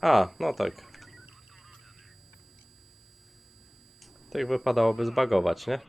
A, no tak. Tych wypadałoby zbagować, nie?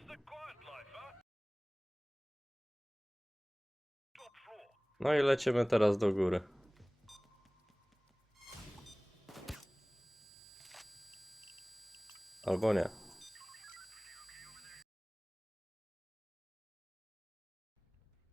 No i lecimy teraz do góry. Albo nie.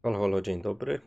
Halo, halo, dzień dobry.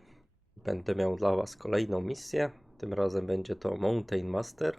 Będę miał dla Was kolejną misję. Tym razem będzie to Mountain Master.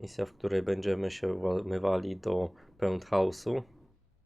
Misja, w której będziemy się włamywali do Penthouse'u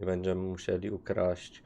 i będziemy musieli ukraść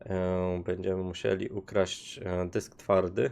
e, będziemy musieli ukraść e, dysk twardy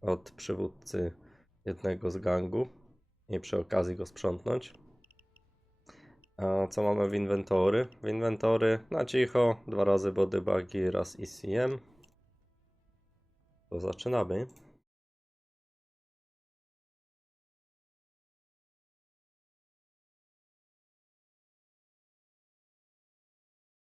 od przywódcy jednego z gangu i przy okazji go sprzątnąć. A co mamy w inwentory? W inwentory na cicho, dwa razy bodybugi, raz ECM. To zaczynamy.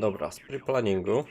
Dobra, z pre-planningu.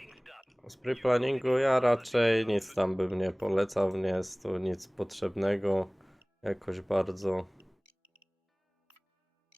Z pre-planningu ja raczej nic tam bym nie polecał, nie jest to nic potrzebnego jakoś bardzo.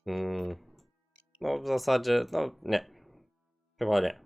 Mm, no w zasadzie, no nie. Chyba nie.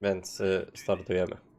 Więc y, startujemy.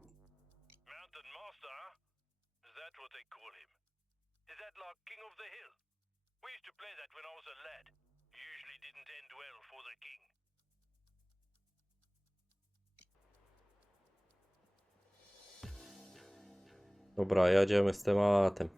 Dobra, jedziemy z tematem.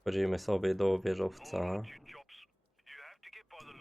Wchodzimy sobie do wieżowca.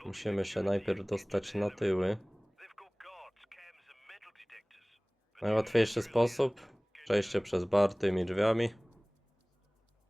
Musimy się najpierw dostać na tyły. Najłatwiejszy sposób przejście przez bar tymi drzwiami.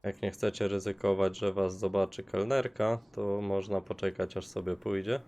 Jak nie chcecie ryzykować, że was zobaczy kelnerka, to można poczekać aż sobie pójdzie.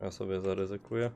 Ja sobie zaryzykuję.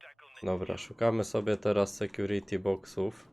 Tackle next. Dobra, szukamy sobie teraz security boxów.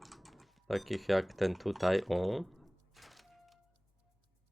Takich jak ten tutaj, o.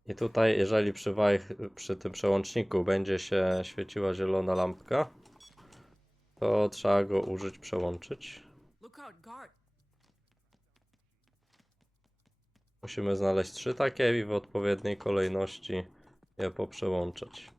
I tutaj, jeżeli przy, waj- przy tym przełączniku będzie się świeciła zielona lampka, to trzeba go użyć, przełączyć. Look out, guard. Musimy znaleźć trzy takie i w odpowiedniej kolejności je poprzełączać.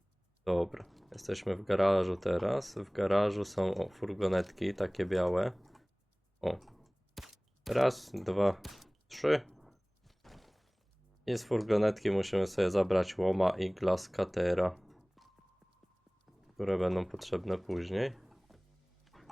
Dobra, jesteśmy w garażu teraz. W garażu są o, furgonetki, takie białe. O. Raz, dwa, trzy. I z furgonetki musimy sobie zabrać łoma i glass cuttera, które będą potrzebne później.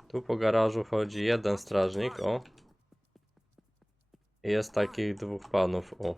Tu po garażu chodzi jeden strażnik, o. Jest takich dwóch panów, o,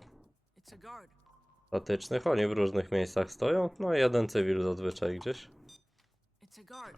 statycznych. Oni w różnych miejscach stoją. No i jeden cywil zazwyczaj gdzieś.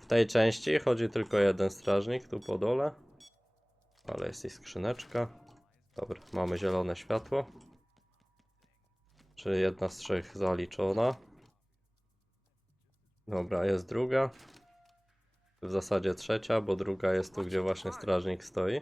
W tej części chodzi tylko jeden strażnik, tu po dole. Ale jest i skrzyneczka. Dobra, mamy zielone światło. Czyli jedna z trzech zaliczona. Dobra, jest druga. W zasadzie trzecia, bo druga jest tu, gdzie właśnie strażnik stoi.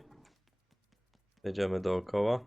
Jedziemy dookoła.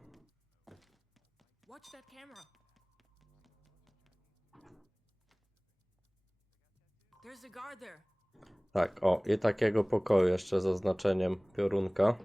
Tak, o, i takiego pokoju jeszcze z oznaczeniem piorunka.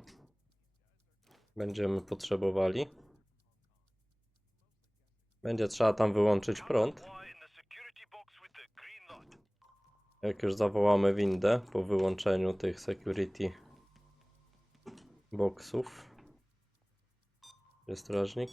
Będziemy potrzebowali. Będzie trzeba tam wyłączyć prąd. Jak już zawołamy windę po wyłączeniu tych security boxów. Jest strażnik?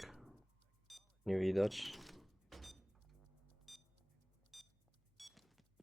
Nie widać.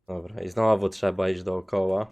Dobra, i znowu trzeba iść dookoła.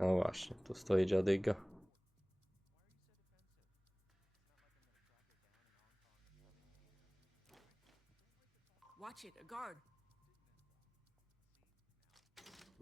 No właśnie, tu stoi dziadyga.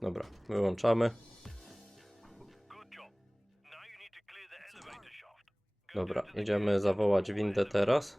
Dobra, to the idziemy zawołać windę teraz.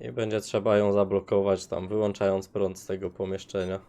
I będzie trzeba ją zablokować tam, wyłączając prąd z tego pomieszczenia.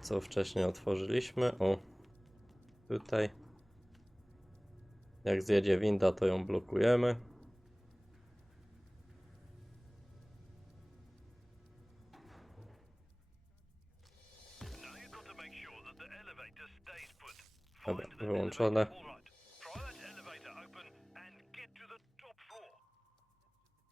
Co wcześniej otworzyliśmy. O, tutaj. Jak zjedzie winda, to ją blokujemy.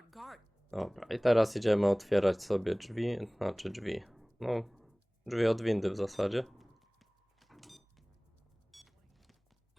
Out, guard. Dobra, i teraz idziemy otwierać sobie drzwi, znaczy drzwi. No, drzwi od windy w zasadzie.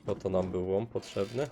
Po to nam był łom potrzebny.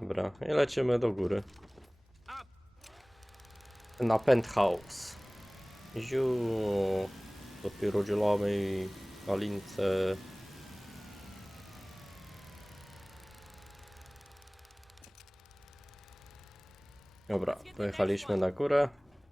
Dobra, i lecimy do góry. Na penthouse. Ziu, dopiero dzielamy malince. Dobra, pojechaliśmy na górę.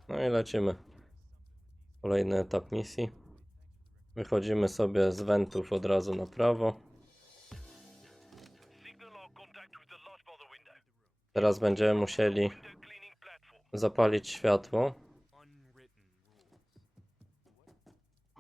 No i lecimy. Kolejny etap misji. Wychodzimy sobie z wentów od razu na prawo. Teraz będziemy musieli zapalić światło.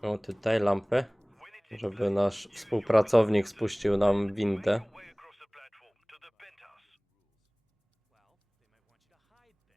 O, tutaj is żeby nasz współpracownik spuścił nam windę.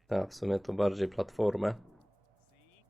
Tak, w sumie to bardziej platformę.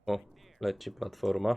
O, leci platforma.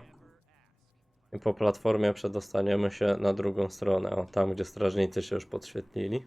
I po platformie przedostaniemy się na drugą stronę, o tam gdzie strażnicy się już podświetlili.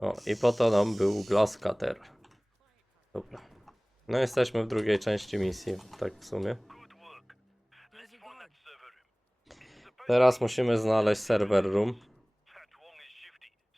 O, i po to nam był glass cutter. Dobra. No jesteśmy w drugiej części misji, tak w sumie. Teraz musimy znaleźć server room,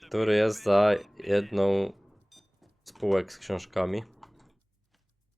który jest za jedną z półek z książkami.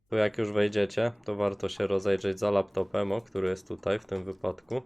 Tu jak już wejdziecie, to warto się rozejrzeć za laptopem, o, który jest tutaj w tym wypadku.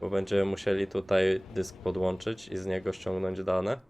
Bo będziemy musieli tutaj dysk podłączyć i z niego ściągnąć dane.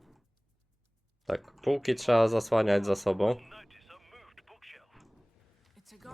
Tak, półki trzeba zasłaniać za sobą,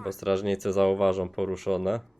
bo strażnicy zauważą poruszone.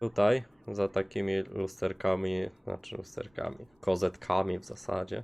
Tutaj, za takimi lusterkami, znaczy lusterkami, kozetkami w zasadzie,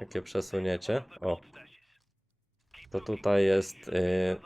jakie przesuniecie. O, to tutaj jest y,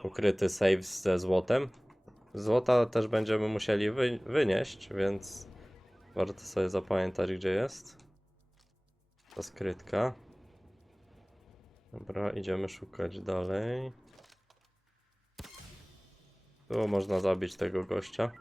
ukryty save ze złotem. Złota też będziemy musieli wy, wynieść, więc warto sobie zapamiętać, gdzie jest. Ta skrytka. Dobra, idziemy szukać dalej. Tu można zabić tego gościa.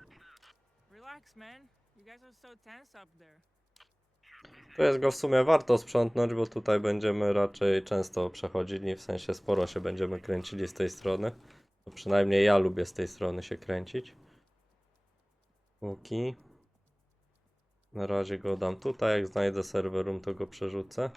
Tu jest go w sumie warto sprzątnąć, bo tutaj będziemy raczej często przechodzili, w sensie sporo się będziemy kręcili z tej strony. To przynajmniej ja lubię z tej strony się kręcić. Łuki. Na razie go dam tutaj, jak znajdę serwer room to go przerzucę.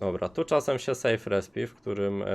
Dobra, tu czasem się safe respi, w którym e,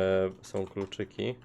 są kluczyki.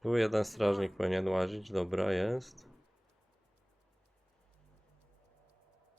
Tu jeden strażnik powinien łazić, dobra jest.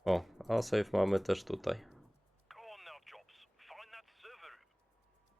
O, a safe mamy też tutaj.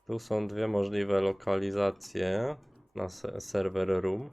Tu są dwie możliwe lokalizacje na se server room.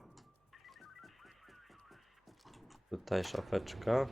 Tutaj szafeczka.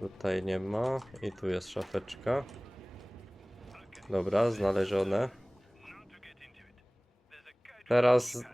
Tutaj nie ma. I tu jest szafeczka. Dobra, znalezione. Teraz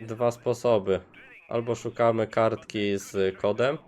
dwa sposoby. Albo szukamy kartki z kodem,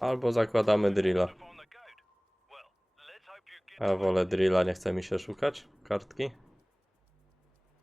albo zakładamy drilla. to find the code. Well, let's hope you get A wolę drilla, nie chce mi się szukać kartki.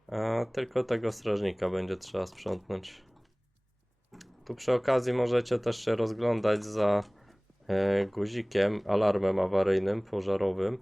A tylko tego strażnika będzie trzeba sprzątnąć. Tu przy okazji możecie też się rozglądać za e, guzikiem, alarmem awaryjnym, pożarowym.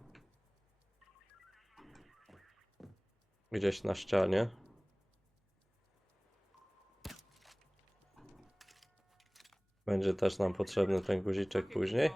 Gdzieś na ścianie. Będzie też nam potrzebny ten guziczek później.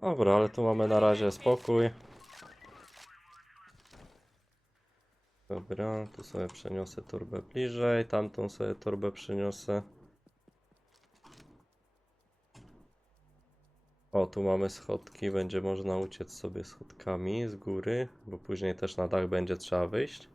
Dobra, ale tu mamy na razie spokój. Dobra, tu sobie przeniosę torbę bliżej, tamtą sobie torbę przyniosę. O, tu mamy schodki, będzie można uciec sobie schodkami z góry, bo później też na dach będzie trzeba wyjść.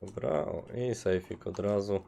Dobra, o, i sejfik od razu.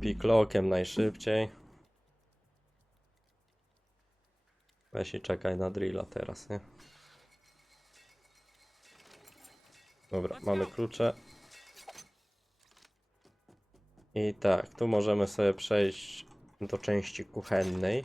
Piklokiem najszybciej. Weź i czekaj na drilla teraz, nie? Dobra, mamy klucze. I tak, tu możemy sobie przejść do części kuchennej.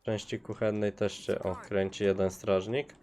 W części kuchennej też się o, kręci jeden strażnik.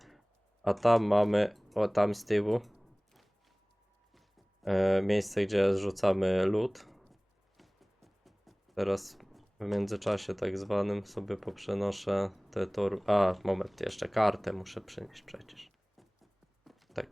A tam mamy, o tam z tyłu, e, miejsce, gdzie zrzucamy lód. Teraz w międzyczasie tak zwanym sobie poprzenoszę te tor... A, moment, jeszcze kartę muszę przynieść przecież. Tak.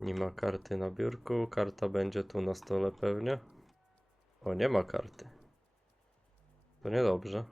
Nie ma karty na biurku. Karta będzie tu na stole pewnie. O, nie ma karty. To niedobrze.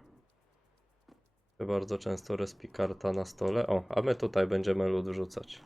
Bardzo często respi karta na stole. O, a my tutaj będziemy lód wrzucać.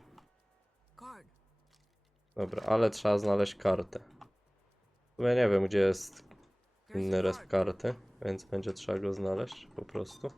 Dobra, ale trzeba znaleźć kartę. Ja nie wiem, gdzie jest inny resp karty, więc będzie trzeba go znaleźć po prostu.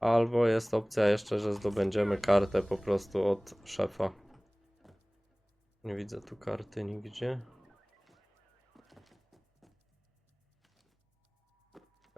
Albo jest opcja jeszcze, że zdobędziemy kartę po prostu od szefa. Nie widzę tu karty nigdzie.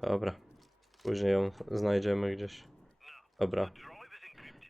Dobra. Później ją znajdziemy gdzieś. Dobra.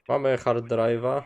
Mamy hard drive'a.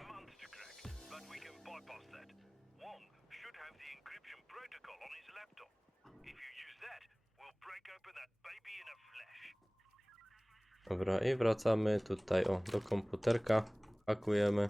Dobra, i wracamy tutaj, o, do komputerka. Hakujemy.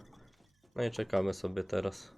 No i czekamy sobie teraz.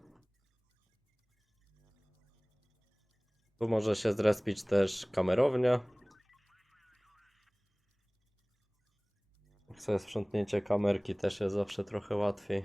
Tu może się zrespić też kamerownia. Chce sprzątnięcie kamerki też jest zawsze trochę łatwiej.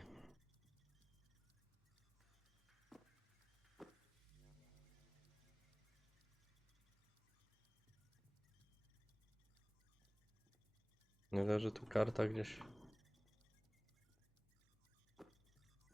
Nie leży tu karta gdzieś?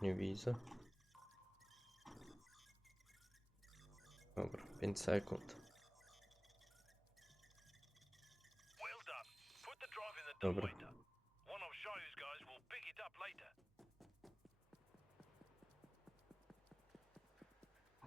Nie widzę. Dobra, 5 sekund. Well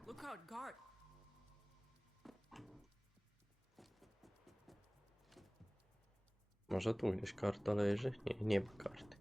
Look out, guard. Może tu gdzieś karta leży? Nie, nie ma karty.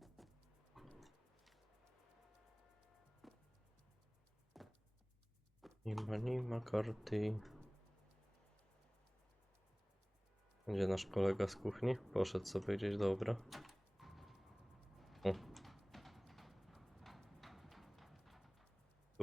Nie ma, nie ma karty. Gdzie nasz kolega z kuchni? Poszedł sobie gdzieś, dobra.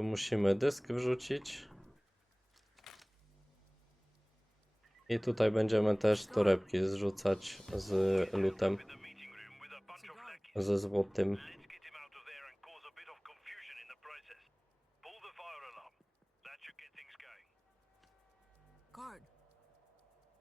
Musimy dysk wrzucić. I tutaj będziemy też torebki zrzucać z lutem, ze złotym.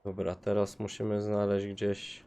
Dobra, teraz musimy znaleźć gdzieś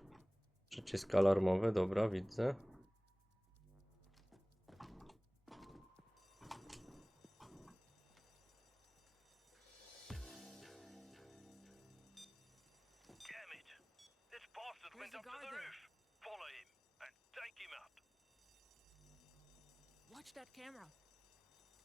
przycisk alarmowy. Dobra, widzę.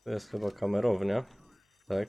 Tu jest chyba kamerownia. Tak,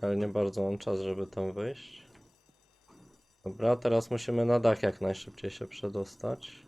ale nie bardzo mam czas, żeby tam wyjść. Dobra, teraz musimy na dach jak najszybciej się przedostać.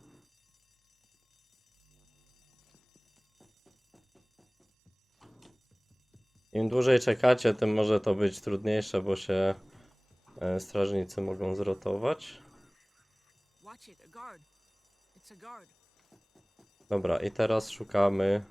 Im dłużej czekacie, tym może to być trudniejsze, bo się e, strażnicy mogą zrotować. Watch it, a guard. It's a guard. Dobra, i teraz szukamy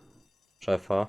szefa.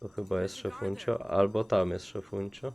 Tu chyba jest szefuncio, albo tam jest szefuncio.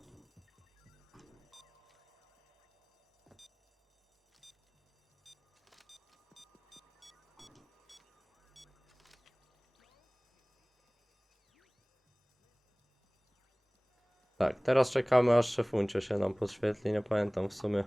Tak, teraz czekamy aż szefuncio się nam podświetli. Nie pamiętam w sumie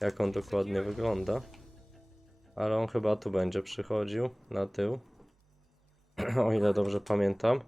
jak on dokładnie wygląda. Ale on chyba tu będzie przychodził na tył. o ile dobrze pamiętam.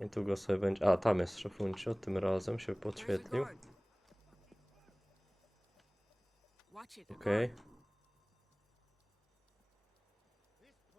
I tu go sobie będzie. A, tam jest szefuncio. Tym razem się podświetlił. Okej. guard.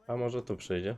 A może tu przyjdzie?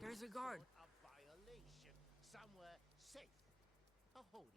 There's.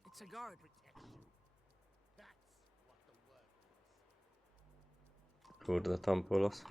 It's a guard. Kurde, tam polos.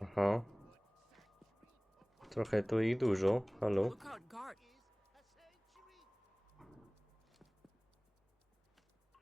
Aha. Trochę tu ich dużo. Halo?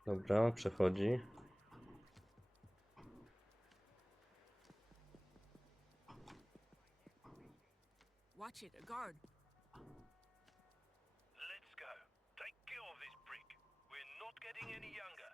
Dobra, przechodzi. Watch it. A guard. Let's go. Take care of this brick. We're not getting any younger.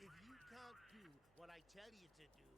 If you can't do what I tell you to do,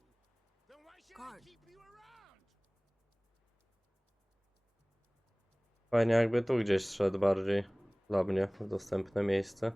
then why should Guard. I keep you around? Fajnie jakby tu gdzieś szedł bardziej dla mnie w dostępne miejsce.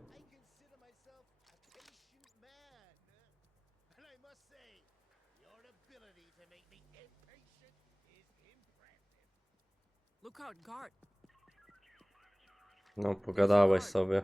No, pogadałeś sobie.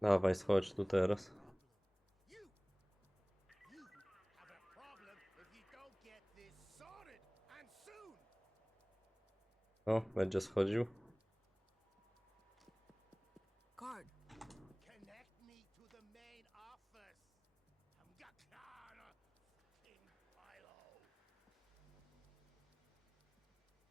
Dawaj, schodź tu teraz. You, you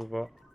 have a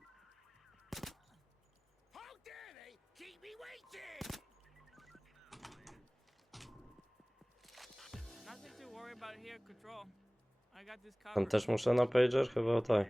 Tam też muszę na pager? Chyba tak.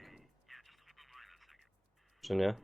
Czy nie?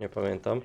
Nie pamiętam.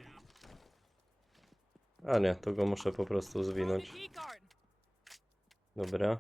A nie, to go muszę po prostu zwinąć. Dobra.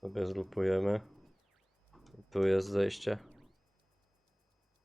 Sobie zlupujemy. Tu jest zejście.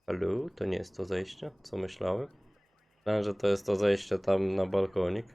Halo? To nie jest to zejście? Co myślałem? Myślałem, że to jest to zejście tam na balkonik.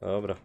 Dobra.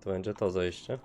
To będzie to zejście.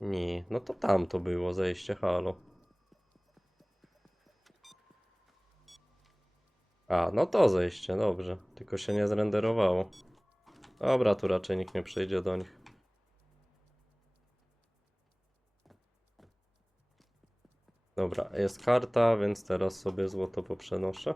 Nie, no to tam to było zejście, halo. A, no to zejście, dobrze. Tylko się nie zrenderowało. Dobra, tu raczej nikt nie przyjdzie do nich. Dobra, jest karta, więc teraz sobie złoto poprzenoszę.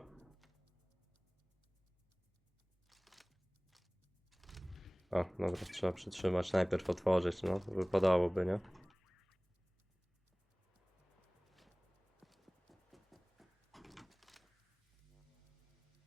A, dobra, trzeba przytrzymać, najpierw otworzyć, no, wypadałoby, nie?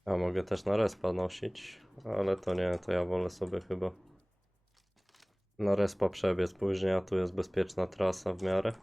A mogę też na respa nosić, ale to nie, to ja wolę sobie chyba na respa przebiec później, a tu jest bezpieczna trasa w miarę.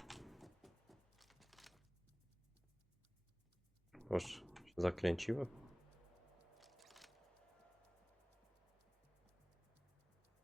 Się zakręciłem.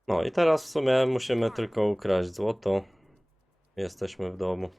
No i teraz w sumie musimy tylko ukraść złoto. Jesteśmy w domu.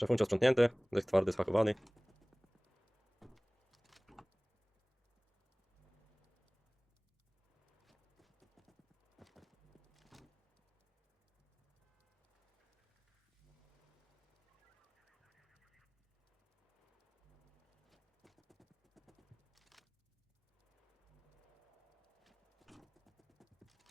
Szefuncio sprzątnięty, dech twardy schakowany.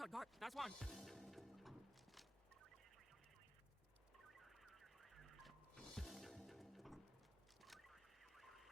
Guard, guard. That's one.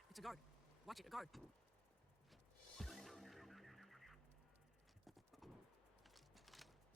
It's a guard. Watch it, a guard.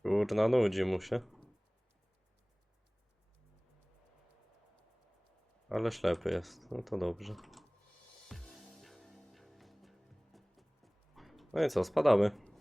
Kurna, nudzi mu się. Ale ślepy jest, no to dobrze. No i co, spadamy.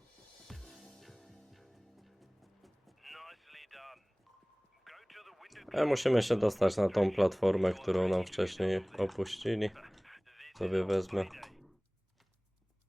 Ale musimy się dostać na tą platformę, którą nam wcześniej opuścili. Sobie wezmę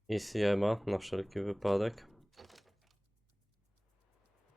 ECM'a na wszelki wypadek.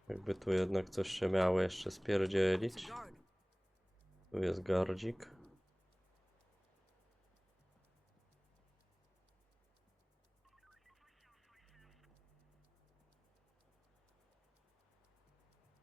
Jakby tu jednak coś się miało jeszcze spierdzielić. Tu jest gardzik.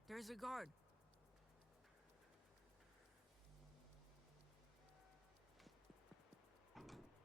There's a guard.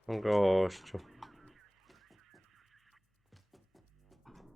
Gościu.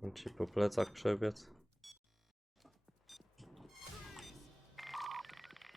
On ci po plecach przebiec.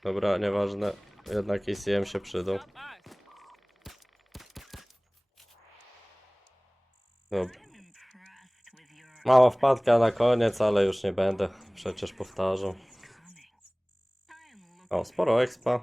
Dobra, nieważne. Jednak ECM się przydał. Dobra. Mała wpadka na koniec, ale już nie będę przecież powtarzał. O, sporo expa.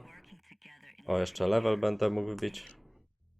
O, jeszcze level będę mógł bić.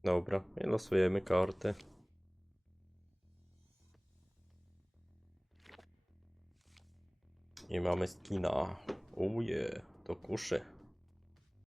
Dobra, i losujemy karty. I mamy skina. Uje, to kuszy.